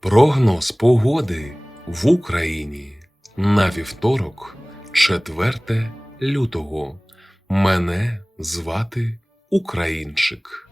Прогноз погоди в Україні на вівторок, 4 лютого. Мене звати Українчик.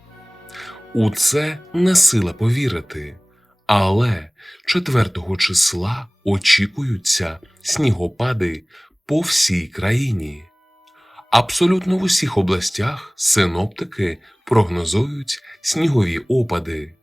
У це не сила повірити, але 4 числа очікуються снігопади по всій країні. Абсолютно в усіх областях синоптики прогнозують снігові опади.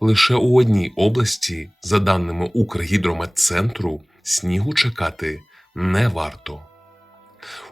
Лише у одній області, за даними Укргідрометцентру, снігу чекати не варто.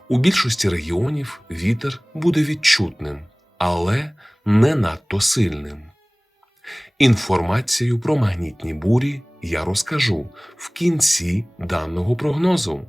У більшості регіонів вітер буде відчутним, але не надто сильним. Інформацію про магнітні бурі я розкажу в кінці даного прогнозу.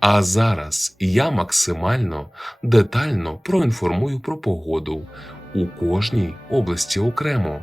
А зараз я максимально детально проінформую про погоду у кожній області окремо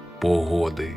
погоди.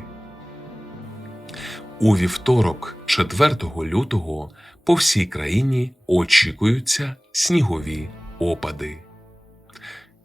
У вівторок, 4 лютого, по всій країні очікуються снігові опади.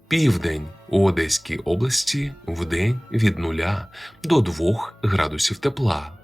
Південь у Одеській області вдень від 0 до 2 градусів тепла,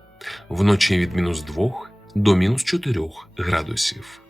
вночі від мінус 2 до мінус 4 градусів.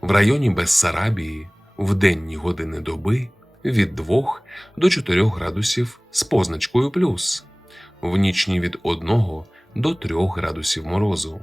В районі Бессарабії в денні години доби від 2 до 4 градусів з позначкою плюс, в нічні від 1 до 3 градусів морозу.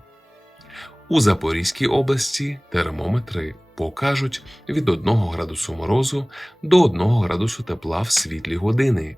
У Запорізькій області термометри покажуть від 1 градусу морозу до 1 градусу тепла в світлі години,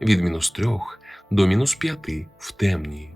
від мінус 3 до мінус 5 в темні.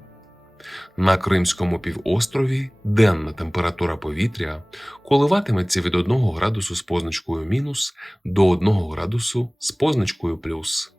На Кримському півострові денна температура повітря коливатиметься від 1 градусу з позначкою мінус до 1 градусу з позначкою плюс,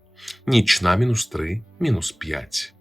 нічна мінус 3, мінус 5.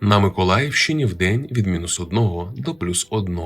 На Миколаївщині вдень від мінус 1 до плюс 1,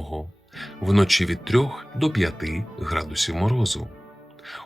вночі від 3 до 5 градусів морозу.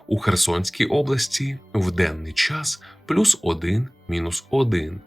У Херсонській області в денний час плюс 1, мінус 1,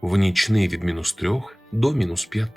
в нічний від мінус 3 до мінус 5.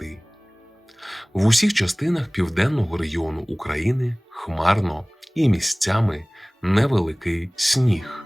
В усіх частинах південного регіону України хмарно і місцями невеликий сніг.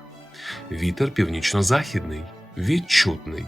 Вітер північно-західний, відчутний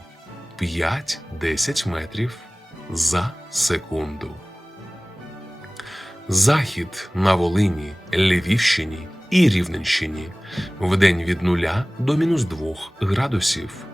5-10 метрів за секунду. Захід на Волині, Львівщині і Рівненщині вдень від 0 до мінус 2 градусів,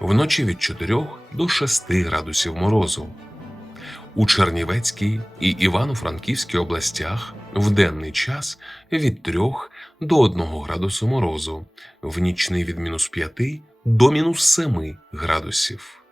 вночі від 4 до 6 градусів морозу. У Чернівецькій і Івано-Франківській областях в денний час від 3 до 1 градусу морозу, в нічний від мінус 5 до мінус 7 градусів.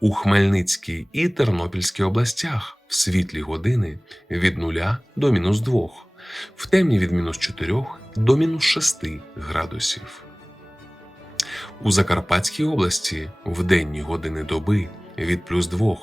У Хмельницькій і Тернопільській областях в світлі години від 0 до мінус 2, в темні від мінус 4 до мінус 6 градусів. У Закарпатській області в денні години доби від плюс 2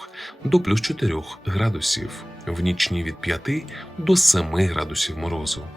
до плюс 4 градусів, в нічні від 5 до 7 градусів морозу.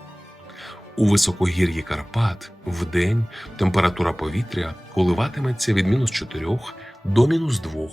У високогір'ї Карпат в день температура повітря коливатиметься від мінус 4 до мінус 2,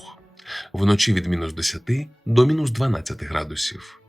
вночі від мінус 10 до мінус 12 градусів.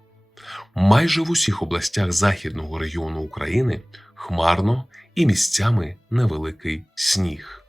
Майже в усіх областях західного регіону України хмарно і місцями невеликий сніг.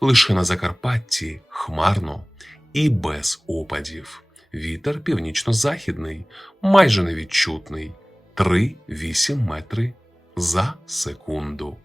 Лише на Закарпатті хмарно і без опадів. Вітер північно-західний, майже невідчутний 3-8 метри за секунду.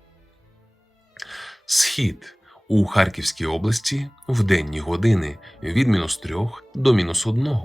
Схід У Харківській області в денні години від мінус 3 до мінус 1,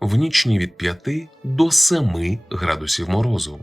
в нічні від 5 до 7 градусів морозу.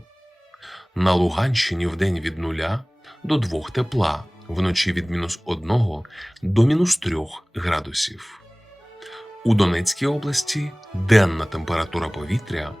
На Луганщині в день від 0 до 2 тепла, вночі від мінус 1 до мінус 3 градусів. У Донецькій області денна температура повітря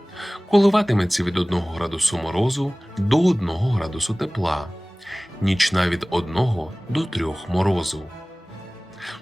коливатиметься від 1 градусу морозу до 1 градусу тепла, нічна від 1 до 3 морозу.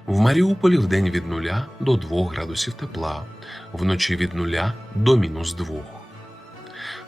В Маріуполі в день від 0 до 2 градусів тепла, вночі від 0 до мінус 2.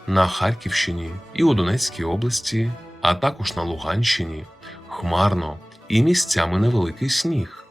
На Харківщині і у Донецькій області, а також на Луганщині хмарно і місцями невеликий сніг.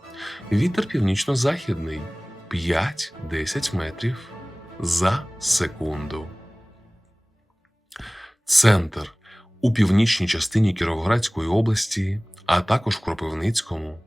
Вітер північно-західний 5-10 метрів за секунду. Центр у північній частині Кіровоградської області, а також в Кропивницькому.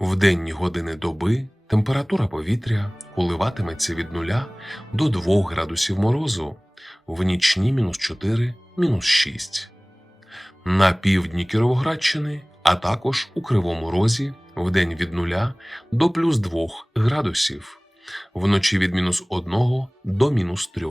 В денні години доби температура повітря коливатиметься від 0 до 2 градусів морозу, в нічні мінус 4, мінус 6. На півдні Кіровоградщини, а також у Кривому Розі в день від 0 до плюс 2 градусів, вночі від мінус 1 до мінус 3.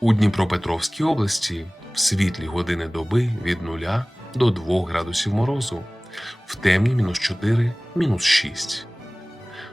У Дніпропетровській області в світлі години доби від 0 до 2 градусів морозу, в темні мінус 4, мінус 6.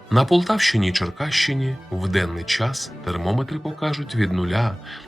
На Полтавщині і Черкащині в денний час термометри покажуть від 0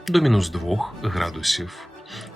до мінус 2 градусів,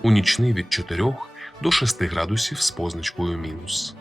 у нічний від 4 до 6 градусів з позначкою мінус.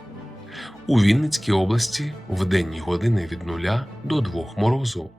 У Вінницькій області в денні години від 0 до 2 морозу,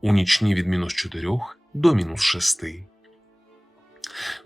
у нічні від мінус 4 до мінус 6.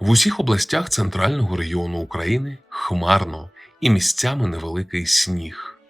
В усіх областях центрального регіону України хмарно і місцями невеликий сніг.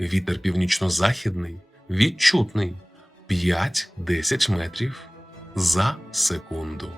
Вітер північно-західний відчутний 5-10 метрів за секунду.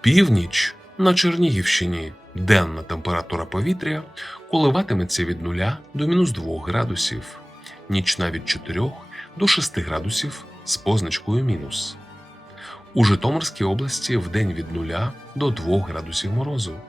Північ на Чернігівщині денна температура повітря коливатиметься від 0 до мінус 2 градусів, нічна від 4 до 6 градусів з позначкою мінус. У Житомирській області в день від 0 до 2 градусів морозу,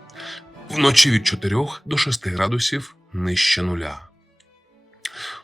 вночі від 4 до 6 градусів нижче нуля.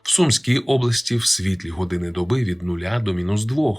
В Сумській області в світлі години доби від 0 до мінус 2,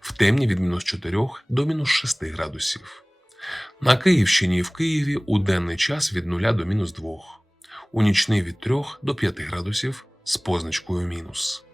в темні від мінус 4 до мінус 6 градусів. На Київщині і в Києві у денний час від 0 до мінус 2, у нічний від 3 до 5 градусів з позначкою мінус.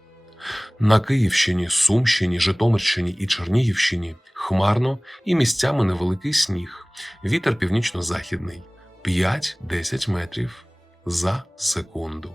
На Київщині, Сумщині, Житомирщині і Чернігівщині хмарно і місцями невеликий сніг. Вітер північно-західний 5-10 метрів за секунду.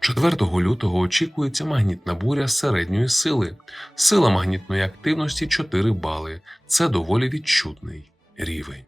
4 лютого очікується магнітна буря середньої сили. Сила магнітної активності 4 бали. Це доволі відчутний рівень.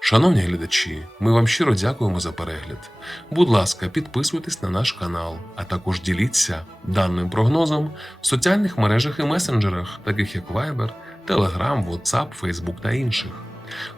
Шановні глядачі, ми вам щиро дякуємо за перегляд. Будь ласка, підписуйтесь на наш канал, а також діліться даним прогнозом в соціальних мережах і месенджерах, таких як Viber, Telegram, WhatsApp, Facebook та інших.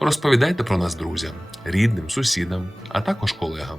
Розповідайте про нас друзям, рідним, сусідам, а також колегам.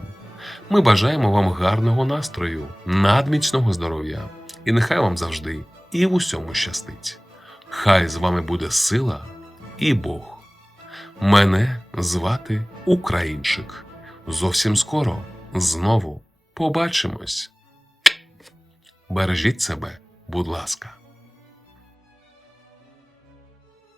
Ми бажаємо вам гарного настрою, надміцного здоров'я, і нехай вам завжди і в усьому щастить. Хай з вами буде сила і Бог. Мене звати Українчик. Зовсім скоро знову побачимось. Бережіть себе, будь ласка.